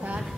Pat.